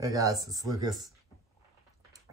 Hey guys, it's Lucas.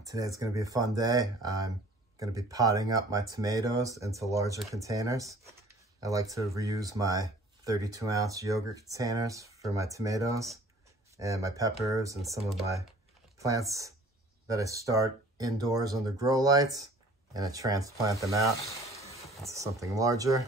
Today's gonna be a fun day. I'm gonna be potting up my tomatoes into larger containers. I like to reuse my 32 ounce yogurt containers for my tomatoes and my peppers and some of my plants that I start indoors under grow lights and I transplant them out into something larger.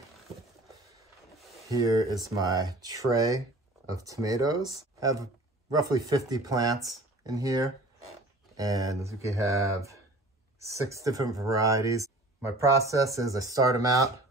Here is my tray of tomatoes. I have roughly 50 plants in here. And we can have six different varieties. My process is I start them out.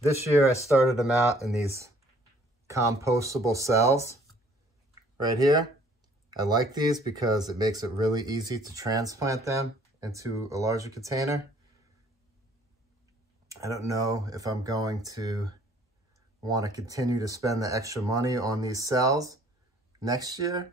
This year I started them out in these compostable cells right here. I like these because it makes it really easy to transplant them into a larger container. I don't know if I'm going to want to continue to spend the extra money on these cells next year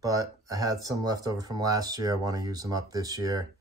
but I had some left over from last year. I want to use them up this year.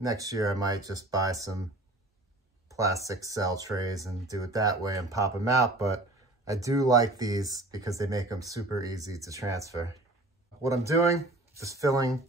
Next year, I might just buy some plastic cell trays and do it that way and pop them out. But I do like these because they make them super easy to transfer. What I'm doing, just filling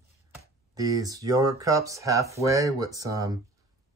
these yogurt cups halfway with some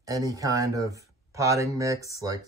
any kind of potting mix. Like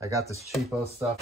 I got this cheapo stuff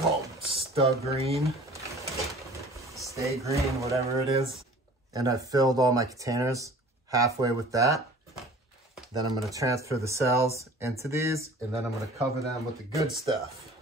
called Stug Green. Stay Green, whatever it is. And I've filled all my containers halfway with that. Then I'm gonna transfer the cells into these and then I'm gonna cover them with the good stuff.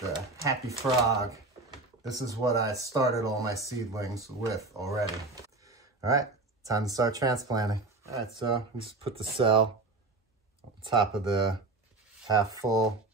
The Happy Frog. This is what I started all my seedlings with already. All right, time to start transplanting. All right, so I'm just put the cell on top of the half full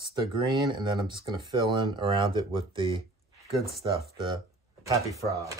Stug Green, and then I'm just gonna fill in around it with the good stuff, the Happy Frog.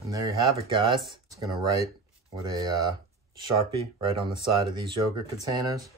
And there you have it, guys. It's gonna write with a uh, Sharpie right on the side of these yogurt containers,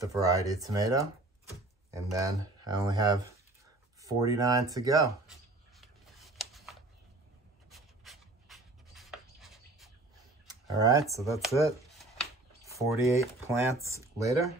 the variety of tomato. And then I only have 49 to go. All right, so that's it. 48 plants later.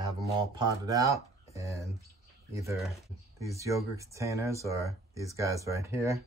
I have them all potted out and either these yogurt containers or these guys right here.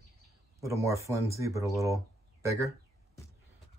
A little more flimsy, but a little bigger.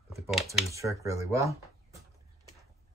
But they both do the trick really well.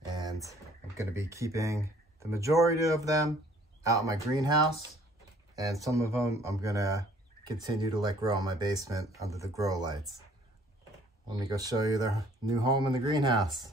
And I'm gonna be keeping the majority of them out in my greenhouse. And some of them I'm gonna continue to let grow in my basement under the grow lights. Let me go show you their new home in the greenhouse.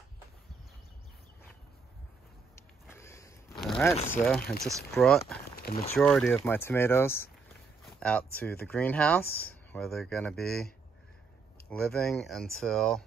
All right, so I just brought the majority of my tomatoes out to the greenhouse where they're gonna be living until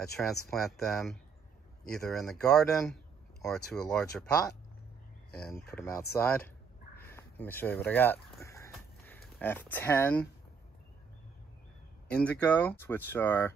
I transplant them either in the garden or to a larger pot and put them outside. Let me show you what I got. I have 10 indigo, which are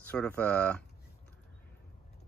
sort of a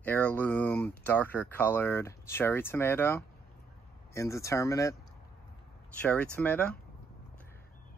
heirloom, darker colored cherry tomato, indeterminate cherry tomato.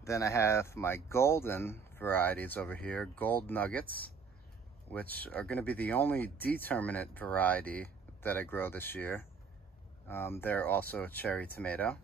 Then I have my golden varieties over here, gold nuggets, which are gonna be the only determinate variety that I grow this year. Um, they're also a cherry tomato.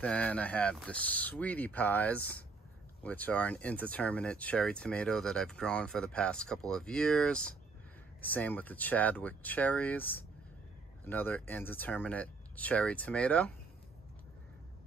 Then I have the sweetie pies, which are an indeterminate cherry tomato that I've grown for the past couple of years. Same with the Chadwick cherries, another indeterminate cherry tomato.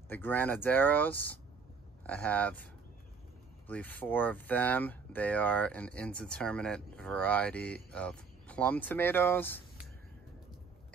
The Granaderos, I have, I believe, four of them. They are an indeterminate variety of plum tomatoes.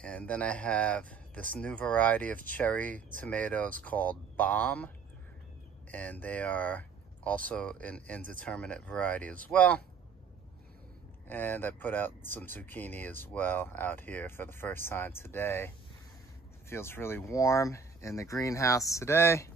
And then I have this new variety of cherry tomatoes called Bomb. And they are also an indeterminate variety as well. And I put out some zucchini as well out here for the first time today. It feels really warm in the greenhouse today.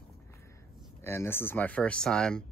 And this is my first time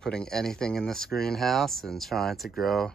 putting anything in this greenhouse and trying to grow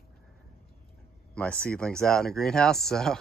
my seedlings out in a greenhouse.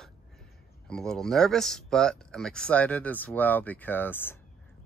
So I'm a little nervous, but I'm excited as well because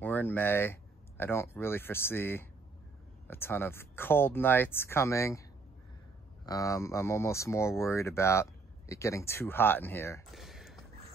we're in May. I don't really foresee a ton of cold nights coming. Um, I'm almost more worried about it getting too hot in here.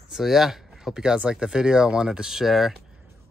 So yeah, hope you guys liked the video. I wanted to share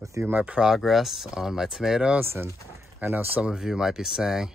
with you my progress on my tomatoes. And I know some of you might be saying,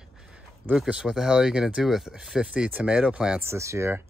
Lucas, what the hell are you gonna do with 50 tomato plants this year?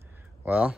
Well,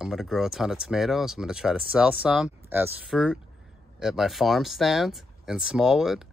I'm gonna grow a ton of tomatoes. I'm gonna try to sell some as fruit at my farm stand in Smallwood.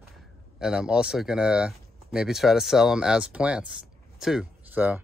And I'm also gonna maybe try to sell them as plants too. So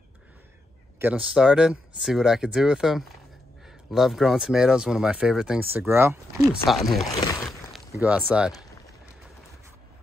get them started, see what I could do with them. Love growing tomatoes, one of my favorite things to grow. Ooh, it's hot in here. We go outside.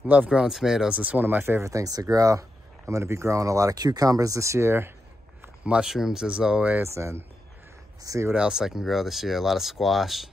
Love growing tomatoes. It's one of my favorite things to grow. I'm gonna be growing a lot of cucumbers this year, mushrooms as always, and see what else I can grow this year. A lot of squash.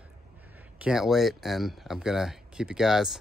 Can't wait, and I'm gonna keep you guys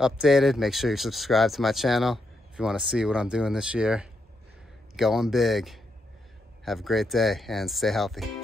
updated. Make sure you subscribe to my channel if you wanna see what I'm doing this year. Going big. Have a great day and stay healthy.